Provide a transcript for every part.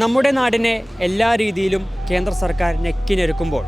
നമ്മുടെ നാടിനെ എല്ലാ രീതിയിലും കേന്ദ്ര സർക്കാർ നെക്കിനൊരുക്കുമ്പോൾ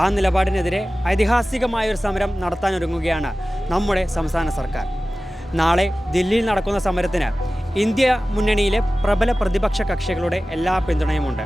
ആ നിലപാടിനെതിരെ ഐതിഹാസികമായ ഒരു സമരം നടത്താനൊരുങ്ങുകയാണ് നമ്മുടെ സംസ്ഥാന സർക്കാർ. നാളെ ദില്ലിയിൽ നടക്കുന്ന സമരത്തിന് ഇന്ത്യ മുന്നണിയിലെ പ്രബല പ്രതിപക്ഷ കക്ഷികളുടെ എല്ലാ പിന്തുണയുമുണ്ട്.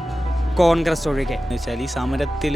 കോൺഗ്രസ് ഒഴികെ എന്ന് വെച്ചാൽ ഈ സമരത്തിൽ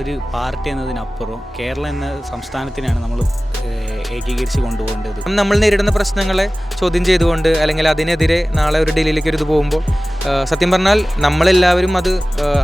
ഒരു പാർട്ടി എന്നതിനപ്പുറം കേരളം എന്ന സംസ്ഥാനത്തിനാണ് നമ്മൾ ഏകീകരിച്ച് കൊണ്ടുപോകേണ്ടത്. നമ്മൾ നേരിടുന്ന പ്രശ്നങ്ങളെ ചോദ്യം ചെയ്തുകൊണ്ട് അല്ലെങ്കിൽ അതിനെതിരെ നാളെ ഒരു ഡൽഹിയിലേക്ക് ഒരു ഇത് പോകുമ്പോൾ സത്യം പറഞ്ഞാൽ നമ്മളെല്ലാവരും അത്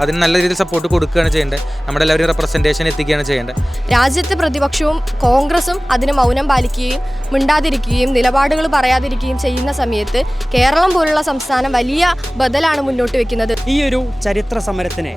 അതിന് നല്ല രീതിയിൽ സപ്പോർട്ട് കൊടുക്കുകയാണ് ചെയ്യേണ്ടത്. നമ്മുടെ എല്ലാവരും റെപ്രസെന്റേഷൻ എത്തിക്കുകയാണ് ചെയ്യേണ്ടത്. രാജ്യത്തെ പ്രതിപക്ഷവും കോൺഗ്രസും അതിന് മൗനം പാലിക്കുകയും മിണ്ടാതിരിക്കുകയും നിലപാടുകൾ പറയാതിരിക്കുകയും ചെയ്യുന്ന സമയത്ത് കേരളം പോലുള്ള സംസ്ഥാനം വലിയ ബദലാണ് മുന്നോട്ട് വെക്കുന്നത്. ഈ ഒരു ചരിത്ര സമരത്തിനെ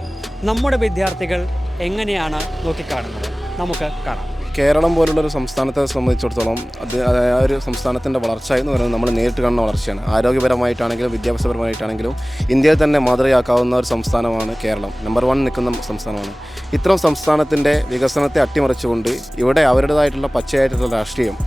നമ്മുടെ വിദ്യാർത്ഥികൾ എങ്ങനെയാണ് നോക്കിക്കാണുന്നത്? നമുക്ക് കാണാം. കേരളം പോലുള്ള ഒരു സംസ്ഥാനത്തെ സംബന്ധിച്ചിടത്തോളം അത് ആ ഒരു സംസ്ഥാനത്തിന്റെ വളർച്ച എന്ന് പറയുന്നത് നമ്മൾ നേരിട്ട് കാണുന്ന വളർച്ചയാണ്. ആരോഗ്യപരമായിട്ടാണെങ്കിലും വിദ്യാഭ്യാസപരമായിട്ടാണെങ്കിലും ഇന്ത്യയിൽ തന്നെ മാതൃകയാക്കാവുന്ന ഒരു സംസ്ഥാനമാണ് കേരളം. നമ്പർ വൺ നിൽക്കുന്ന സംസ്ഥാനമാണ്. ഇത്തരം സംസ്ഥാനത്തിന്റെ വികസനത്തെ അട്ടിമറിച്ചുകൊണ്ട് ഇവിടെ അവരുടേതായിട്ടുള്ള പച്ചയായിട്ടുള്ള രാഷ്ട്രീയം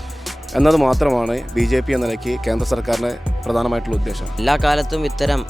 എന്നത് മാത്രമാണ് ബി ജെ പി എന്ന നിലയ്ക്ക് കേന്ദ്ര സർക്കാരിന്റെ പ്രധാനമായിട്ടുള്ള ഉദ്ദേശം. എല്ലാ കാലത്തും ഇത്തരം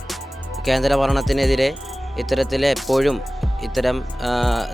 കേന്ദ്ര ഭരണത്തിനെതിരെ ഇത്തരത്തിൽ എപ്പോഴും ഇത്തരം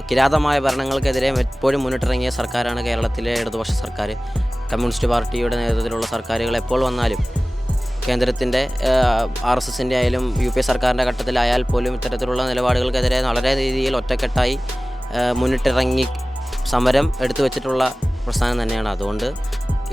കിരാതമായ ഭരണങ്ങൾക്കെതിരെ എപ്പോഴും മുന്നിട്ടിറങ്ങിയ സർക്കാരാണ് കേരളത്തിലെ ഇടതുപക്ഷ സർക്കാർ കമ്മ്യൂണിസ്റ്റ് പാർട്ടിയുടെ നേതൃത്വത്തിലുള്ള സർക്കാരുകൾ എപ്പോൾ വന്നാലും കേന്ദ്രത്തിന്റെ ആർ എസ് എസിന്റെ ആയാലും യു പി എ സർക്കാരിന്റെ ഘട്ടത്തിലായാൽ പോലും ഇത്തരത്തിലുള്ള നിലപാടുകൾക്കെതിരെ വളരെ രീതിയിൽ ഒറ്റക്കെട്ടായി മുന്നിട്ടിറങ്ങി സമരം എടുത്തു വച്ചിട്ടുള്ള പ്രസ്ഥാനം തന്നെയാണ്. അതുകൊണ്ട്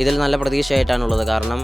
ഇതിൽ നല്ല പ്രതീക്ഷയായിട്ടാണുള്ളത്. കാരണം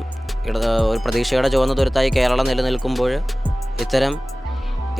ഒരു പ്രതീക്ഷയുടെ ചുവന്ന തുരത്തായി കേരളം നിലനിൽക്കുമ്പോൾ ഇത്തരം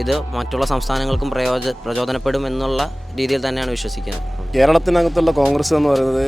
ഇത് മറ്റുള്ള സംസ്ഥാനങ്ങൾക്കും പ്രയോജ പ്രചോദനപ്പെടും എന്നുള്ള രീതിയിൽ തന്നെയാണ് വിശ്വസിക്കുന്നത്. കേരളത്തിനകത്തുള്ള കോൺഗ്രസ് എന്ന് പറയുന്നത്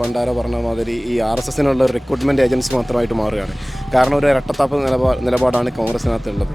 പണ്ടാര പറഞ്ഞ മാതിരി ഈ ആർ എസ് എസിനുള്ള റിക്രൂട്ട്മെന്റ് ഏജൻസി മാത്രമായിട്ട് മാറുകയാണ്. കാരണം ഒരു ഇരട്ടത്താപ്പ് നിലപാ നിലപാടാണ് കോൺഗ്രസിനകത്തുള്ളത്.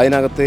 അതിനകത്ത്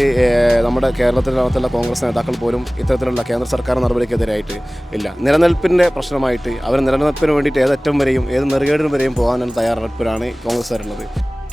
നമ്മുടെ കേരളത്തിനകത്തുള്ള കോൺഗ്രസ് നേതാക്കൾ പോലും ഇത്തരത്തിലുള്ള കേന്ദ്ര സർക്കാർ നടപടിക്കെതിരായിട്ട് ഇല്ല. നിലനിൽപ്പിന്റെ പ്രശ്നമായിട്ട് അവർ നിലനിൽപ്പിന് വേണ്ടിയിട്ട് ഏതറ്റം വരെയും ഏത് നെറുകേടിനും വരെയും പോകാനുള്ള തയ്യാറെടുപ്പിലാണ് കോൺഗ്രസ്സുകാരുള്ളത്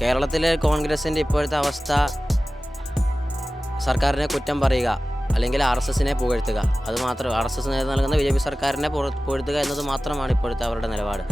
കേരളത്തിലെ കോൺഗ്രസിന്റെ ഇപ്പോഴത്തെ അവസ്ഥ സർക്കാരിനെ കുറ്റം പറയുക അല്ലെങ്കിൽ ആർ എസ് എസിനെ പുകഴ്ത്തുക. അത് മാത്രം ആർ എസ് എസ് നേതൃത്വം നൽകുന്ന ബി ജെ പി സർക്കാരിനെ പുകഴ്ത്തുക എന്നത് മാത്രമാണ് ഇപ്പോഴത്തെ അവരുടെ നിലപാട്.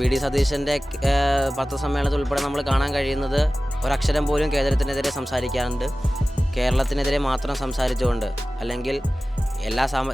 വി ഡി സതീശന്റെ പത്രസമ്മേളനത്തിൽ ഉൾപ്പെടെ നമ്മൾ കാണാൻ കഴിയുന്നത് ഒരക്ഷരം പോലും കേന്ദ്രത്തിനെതിരെ സംസാരിക്കാറുണ്ട്. കേരളത്തിനെതിരെ മാത്രം സംസാരിച്ചുകൊണ്ട് അല്ലെങ്കിൽ എല്ലാ സമ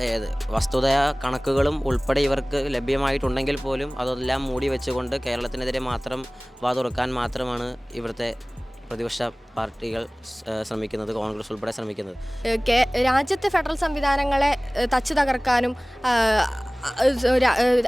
വസ്തുത കണക്കുകളും ഉൾപ്പെടെ ഇവർക്ക് ലഭ്യമായിട്ടുണ്ടെങ്കിൽ പോലും അതെല്ലാം മൂടി വെച്ചുകൊണ്ട് കേരളത്തിനെതിരെ മാത്രം വാതുറക്കാൻ മാത്രമാണ് ഇവിടുത്തെ പ്രതിപക്ഷ പാർട്ടികൾ ശ്രമിക്കുന്നത് കോൺഗ്രസ് ഉൾപ്പെടെ ശ്രമിക്കുന്നത്. രാജ്യത്തെ ഫെഡറൽ സംവിധാനങ്ങളെ തച്ചു തകർക്കാനും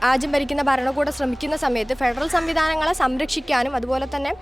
രാജ്യം ഭരിക്കുന്ന ഭരണകൂടം ശ്രമിക്കുന്ന സമയത്ത് ഫെഡറൽ സംവിധാനങ്ങളെ സംരക്ഷിക്കാനും അതുപോലെ തന്നെ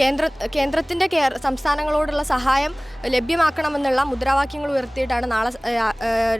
കേന്ദ്ര കേന്ദ്രത്തിന്റെ സംസ്ഥാനങ്ങളോടുള്ള സഹായം ലഭ്യമാക്കണമെന്നുള്ള മുദ്രാവാക്യങ്ങൾ ഉയർത്തിയിട്ടാണ് നാളെ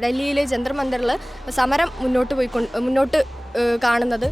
ഡൽഹിയിലെ ജന്തർ മന്ദിറിൽ സമരം മുന്നോട്ട് പോയിക്കൊണ്ട് മുന്നോട്ട് കാണുന്നത്.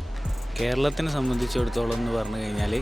കേരളത്തിനെ സംബന്ധിച്ചിടത്തോളം എന്ന് പറഞ്ഞു കഴിഞ്ഞാൽ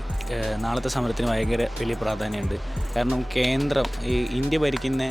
നാളത്തെ സമരത്തിന് ഭയങ്കര വലിയ പ്രാധാന്യമുണ്ട്. കാരണം കേന്ദ്രം ഈ ഇന്ത്യ ഭരിക്കുന്ന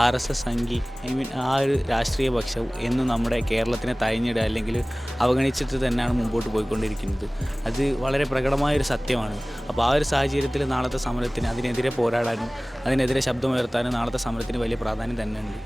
ആർ എസ് എസ് സംഘി ഐ മീൻ ആ ഒരു രാഷ്ട്രീയ പക്ഷം എന്നും നമ്മുടെ കേരളത്തിനെ തഴഞ്ഞിടുക അല്ലെങ്കിൽ അവഗണിച്ചിട്ട് തന്നെയാണ് മുമ്പോട്ട് പോയിക്കൊണ്ടിരിക്കുന്നത്. അത് വളരെ പ്രകടമായ ഒരു സത്യമാണ്. അപ്പോൾ ആ ഒരു സാഹചര്യത്തിൽ നാളത്തെ സമരത്തിന് അതിനെതിരെ പോരാടാനും അതിനെതിരെ ശബ്ദമുയർത്താനും നാളത്തെ സമരത്തിന് വലിയ പ്രാധാന്യം തന്നെയുണ്ട്.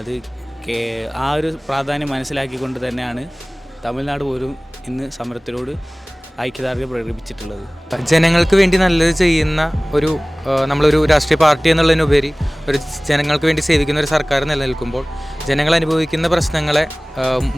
അത് ആ ഒരു പ്രാധാന്യം മനസ്സിലാക്കിക്കൊണ്ട് തന്നെയാണ് തമിഴ്നാട് പോലും ഇന്ന് സമരത്തിലോട് ഐക്യദാർഢ്യം പ്രകടിപ്പിച്ചിട്ടുള്ളത്. ജനങ്ങൾക്ക് വേണ്ടി നല്ലത് ചെയ്യുന്ന ഒരു നമ്മളൊരു രാഷ്ട്രീയ പാർട്ടി എന്നുള്ളതിനുപരി ഒരു ജനങ്ങൾക്ക് വേണ്ടി സേവിക്കുന്ന ഒരു സർക്കാർ നിലനിൽക്കുമ്പോൾ ജനങ്ങൾ അനുഭവിക്കുന്ന പ്രശ്നങ്ങളെ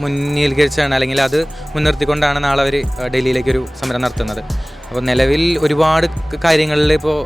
മുന്നീകരിച്ചാണ് അല്ലെങ്കിൽ അത് മുൻനിർത്തിക്കൊണ്ടാണ് നാളെ അവർ ഡൽഹിയിലേക്ക് ഒരു സമരം നടത്തുന്നത്. അപ്പോൾ നിലവിൽ ഒരുപാട് കാര്യങ്ങളിൽ ഇപ്പോൾ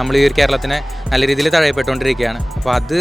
നമ്മൾ ഈ ഒരു കേരളത്തിനെ നല്ല രീതിയിൽ തഴയപ്പെട്ടുകൊണ്ടിരിക്കുകയാണ്. അപ്പോൾ അത്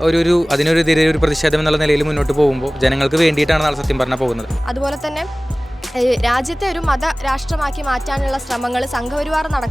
ഒരു ഒരു അതിനൊരു ഒരു പ്രതിഷേധം എന്നുള്ള നിലയിൽ മുന്നോട്ട് പോകുമ്പോൾ ജനങ്ങൾക്ക് വേണ്ടിയിട്ടാണ് നാളെ സത്യം പറഞ്ഞാൽ പോകുന്നത്. അതുപോലെ തന്നെ രാജ്യത്തെ ഒരു മത രാഷ്ട്രമാക്കി മാറ്റാനുള്ള ശ്രമങ്ങൾ സംഘപരിവാർ നട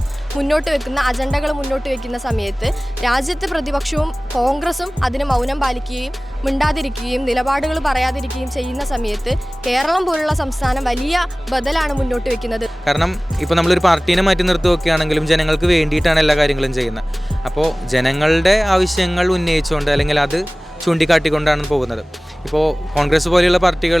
മുന്നോട്ട് വെക്കുന്ന അജണ്ടകൾ മുന്നോട്ട് വെക്കുന്ന സമയത്ത് രാജ്യത്തെ പ്രതിപക്ഷവും കോൺഗ്രസും അതിന് മൗനം പാലിക്കുകയും മിണ്ടാതിരിക്കുകയും നിലപാടുകൾ പറയാതിരിക്കുകയും ചെയ്യുന്ന സമയത്ത് കേരളം പോലുള്ള സംസ്ഥാനം വലിയ ബദലാണ് മുന്നോട്ട് വെക്കുന്നത്. കാരണം ഇപ്പോൾ നമ്മളൊരു പാർട്ടീനെ മാറ്റി നിർത്തുകയാണെങ്കിലും ജനങ്ങൾക്ക് വേണ്ടിയിട്ടാണ് എല്ലാ കാര്യങ്ങളും ചെയ്യുന്നത്. അപ്പോൾ ജനങ്ങളുടെ ആവശ്യങ്ങൾ ഉന്നയിച്ചുകൊണ്ട് അല്ലെങ്കിൽ അത് ചൂണ്ടിക്കാട്ടിക്കൊണ്ടാണ് പോകുന്നത്. ഇപ്പോൾ കോൺഗ്രസ് പോലെയുള്ള പാർട്ടികൾ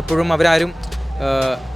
എപ്പോഴും അവരാരും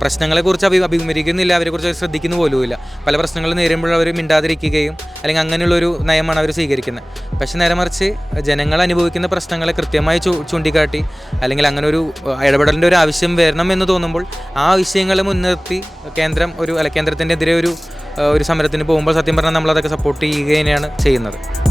പ്രശ്നങ്ങളെക്കുറിച്ച് അഭി അഭിമുഖീകരിക്കുന്നില്ല. അവരെക്കുറിച്ച് ശ്രദ്ധിക്കുന്നു പോലുമില്ല. പല പ്രശ്നങ്ങൾ നേരിടുമ്പോൾ അവർ മിണ്ടാതിരിക്കുകയും അല്ലെങ്കിൽ അങ്ങനെയുള്ളൊരു നയമാണ് അവർ സ്വീകരിക്കുന്നത്. പക്ഷേ നേരെ മറിച്ച് ജനങ്ങൾ അനുഭവിക്കുന്ന പ്രശ്നങ്ങളെ കൃത്യമായി ചൂ ചൂണ്ടിക്കാട്ടി അല്ലെങ്കിൽ അങ്ങനെ ഒരു ഇടപെടലിന്റെ ഒരു ആവശ്യം വരണം എന്ന് തോന്നുമ്പോൾ ആ വിഷയങ്ങളെ മുൻനിർത്തി കേന്ദ്രം ഒരു അല്ല കേന്ദ്രത്തിന്റെ എതിരെ ഒരു ഒരു സമരത്തിന് പോകുമ്പോൾ സത്യം പറഞ്ഞാൽ നമ്മളതൊക്കെ സപ്പോർട്ട് ചെയ്യുക തന്നെയാണ് ചെയ്യുന്നത്.